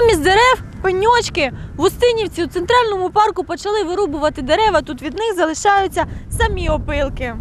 Замість дерев пеньочки. В Устинівці у центральному парку почали вирубувати дерева. Тут від них залишаються самі опилки.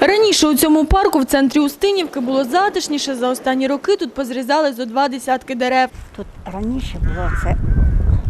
Раніше у цьому парку в центрі Устинівки було затишніше. За останні роки тут позрізали зо два десятки дерев. Тут раніше було це,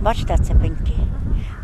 бачите, це пеньки.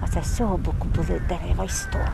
А це з цього боку були дерева і того.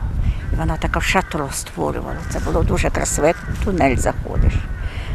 І вона така шатро створювала. Це було дуже в тунель заходиш.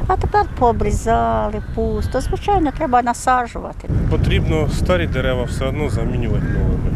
А тепер пообрізали, пусто. Звичайно, треба насаджувати. Потрібно старі дерева все одно замінювати новими.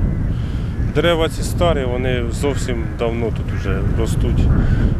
Дерева ці старі, вони зовсім давно тут вже ростуть.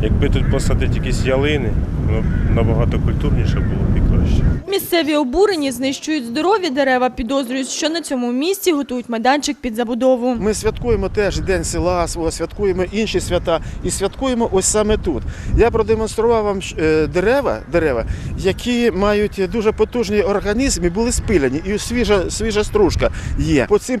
Якби тут посадити якісь ялини, воно б набагато культурніше було б і краще. Місцеві обурені знищують здорові дерева, підозрюють, що на цьому місці готують майданчик під забудову. Ми святкуємо теж День села свого, святкуємо інші свята і святкуємо ось саме тут. Я продемонстрував вам е, дерева, дерева, які мають дуже потужний організм і були спиляні, і свіжа, свіжа стружка є. По цим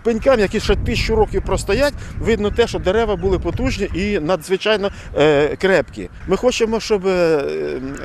пенькам, які ще тисячу років простоять, видно те, що дерева були потужні і надзвичайно е, крепкі. Ми хочемо, щоб, е,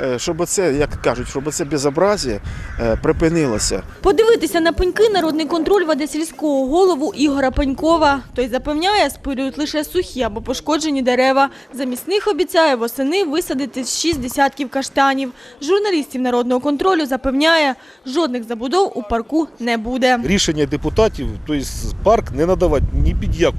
е, щоб це, як кажуть, щоб це безобразія е, припинилося. Подивитися на пеньки народний контроль веде сільського голову Ігора Пенькова. Той запевняє, спилюють лише сухі або пошкоджені дерева. Замість них обіцяє восени висадити шість десятків каштанів. Журналістів народного контролю запевняє, жодних забудов у парку не буде. рішення депутатів, тобто парк не надавати ні під яку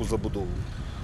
забудову.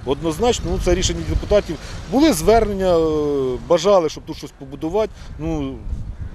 Однозначно, ну це рішення депутатів. Були звернення, е, бажали, щоб тут щось побудувати. Ну,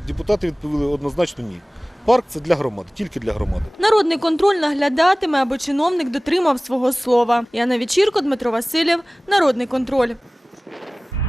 депутати відповіли однозначно ні. Парк це для громади, тільки для громади. Народний контроль наглядатиме, аби чиновник дотримав свого слова. Яна Вечірко, Дмитро Васильєв, Народний контроль.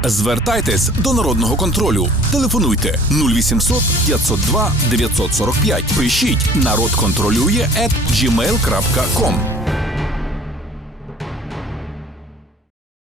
Звертайтесь до народного контролю. Телефонуйте 0800 502 945. Пишіть народ контролює at gmail.com.